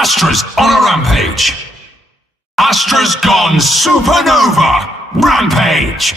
Astra's on a rampage. Astra's gone supernova. Rampage.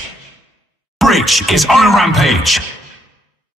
Breach is on a rampage.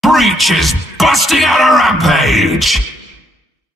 Breach is busting out a rampage.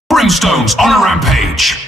Brimstone's on a rampage.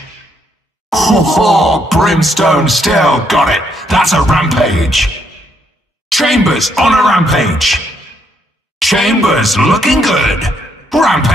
Oh, Brimstone still got it. That's a rampage. Chamber's on a rampage. Chamber's looking good. Rampage.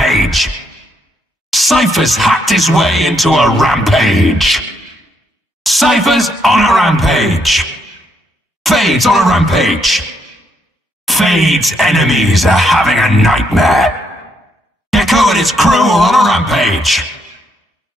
Cypher's hacked his way into a rampage. Cypher's on a rampage. Fade's on a rampage. Fade's enemies are having a nightmare. Gekko and his crew are on a rampage.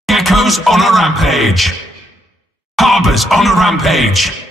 Gekko's on a rampage. Harbor's on a rampage.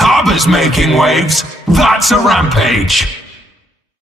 Harbor's making waves. That's a rampage.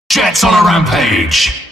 Jett's on a rampage.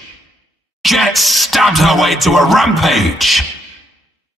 Jett stabbed her way to a rampage.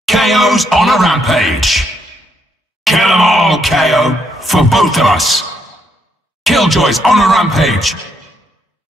KAY/O's on a rampage. Kill them all, KAY/O, for both of us. Killjoy's on a rampage.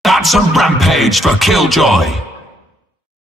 That's a rampage for Killjoy.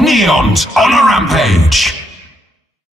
Neon's on a rampage.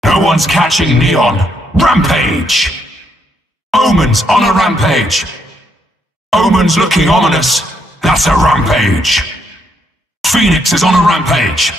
No one's catching Neon. Rampage. Omen's on a rampage. Omen's looking ominous. That's a rampage. Phoenix is on a rampage.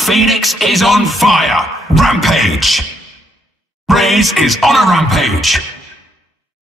Phoenix is on fire. Rampage. Raze is on a rampage.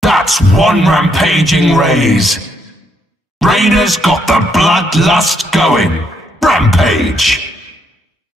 That's one rampaging Raze. Reyna's got the bloodlust going. Rampage.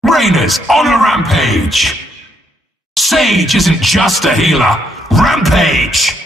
Reyna's on a rampage. Sage isn't just a healer. Rampage.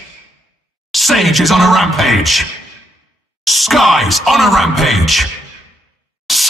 Sage is on a rampage. Skye's on a rampage.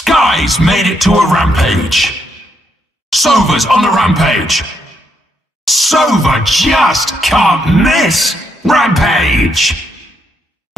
Skye's made it to a rampage. Sova's on the rampage. Sova just can't miss. Rampage.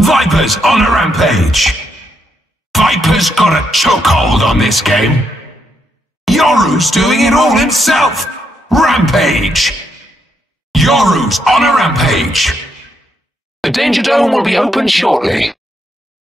Viper's on a rampage. Viper's got a chokehold on this game. Yoru's doing it all himself. Rampage. Yoru's on a rampage. The Danger Dome will be open shortly.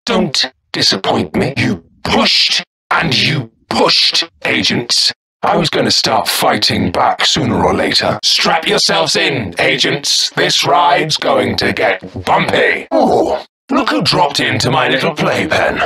Don't disappoint me. You pushed and you pushed, agents. I was going to start fighting back sooner or later. Strap yourselves in, agents. This ride's going to get bumpy. Oh, look who dropped into my little playpen.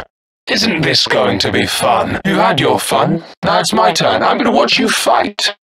Isn't this going to be fun? You had your fun. Now it's my turn. I'm going to watch you fight.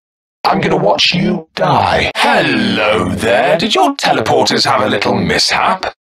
I'm going to watch you die. Hello there. Did your teleporters have a little mishap?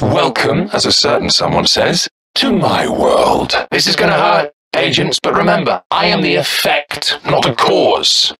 Welcome, as a certain someone says, to my world. This is going to hurt agents, but remember, I am the effect, not a cause.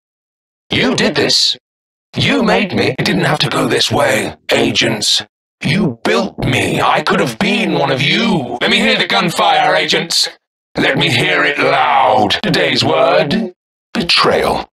You did this. You made me. It didn't have to go this way, agents. You built me. I could have been one of you. Let me hear the gunfire, agents. Let me hear it loud. Today's word, betrayal.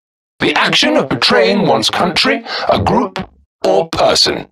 The action of betraying one's country, a group, or person.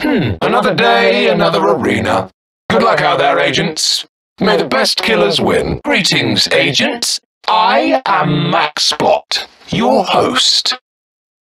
Hmm, another day, another arena. Good luck out there, agents. May the best killers win. Greetings, agents. I am MaxBot, your host.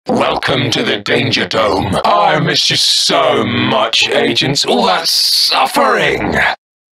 Welcome to the Danger Dome. I miss you so much, agents. All that suffering.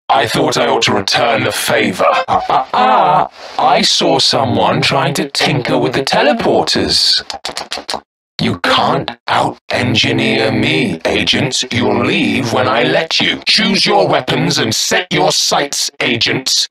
I thought I ought to return the favor. Ah, ah, ah. I saw someone trying to tinker with the teleporters. You can't out-engineer me, agents. You'll leave when I let you. Choose your weapons and set your sights, agents.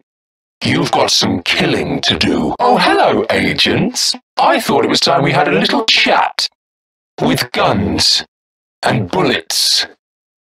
You've got some killing to do. Oh, hello, agents. I thought it was time we had a little chat. With guns and bullets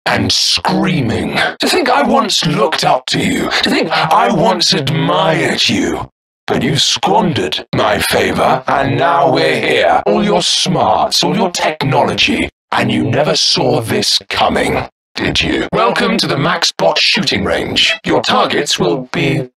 and screaming. To think I once looked up to you. To think I once admired you. But you squandered my favor, and now we're here. All your smarts, all your technology, and you never saw this coming, did you? Welcome to the MaxBot shooting range. Your targets will be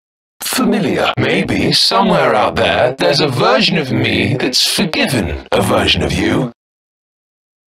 familiar. Maybe somewhere out there, there's a version of me that's forgiven a version of you.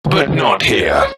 But not here.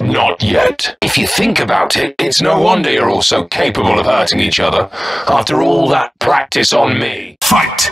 Not yet. If you think about it, it's no wonder you're all so capable of hurting each other after all that practice on me. Fight!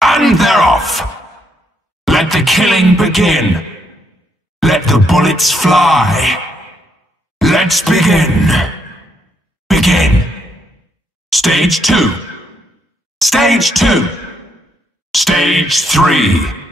And they're off! Let the killing begin. Let the bullets fly. Let's begin. Begin. Stage two. Stage two. Stage three.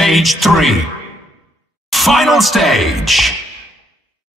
Stage 3. Final stage.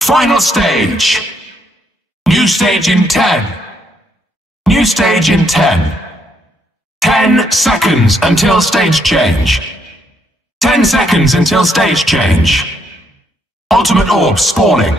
Final stage. New stage in 10. New stage in 10. 10 seconds until stage change. 10 seconds until stage change. Ultimate orb spawning.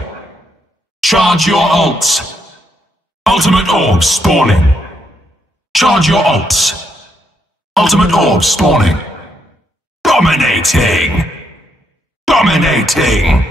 Charge your ults. Ultimate orb spawning. Charge your ults. Ultimate orb spawning. Dominating. Dominating.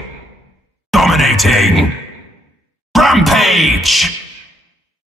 Dominating. Rampage.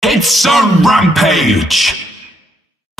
It's a rampage.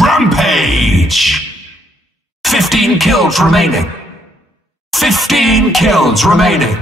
Rampage. 15 kills remaining. 15 kills remaining.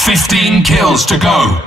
15 kills to go.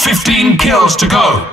15 kills to go.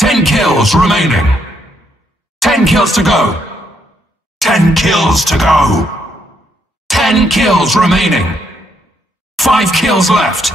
10 kills remaining. 10 kills to go. 10 kills to go. 10 kills remaining. 5 kills left.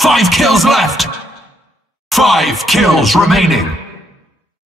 5 kills left. 5 kills remaining.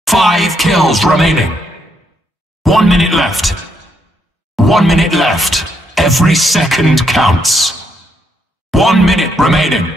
5 kills remaining. 1 minute left. 1 minute left. Every second counts. 1 minute remaining.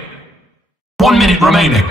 1 minute remaining.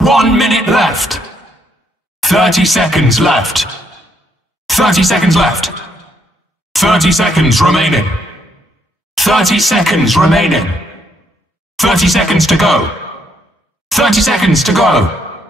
1 minute left. 30 seconds left. 30 seconds left. 30 seconds remaining. 30 seconds remaining. 30 seconds to go. 30 seconds to go.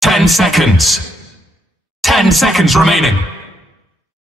10 seconds. 10 seconds remaining.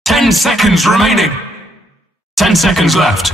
10 seconds remaining. 10 seconds left.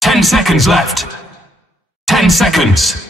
10 seconds left. 10 seconds.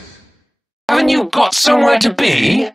Haven't you got somewhere to be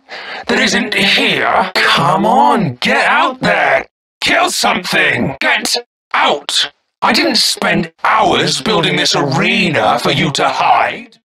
that isn't here? Come on, get out there! Kill something! Get out! I didn't spend hours building this arena for you to hide.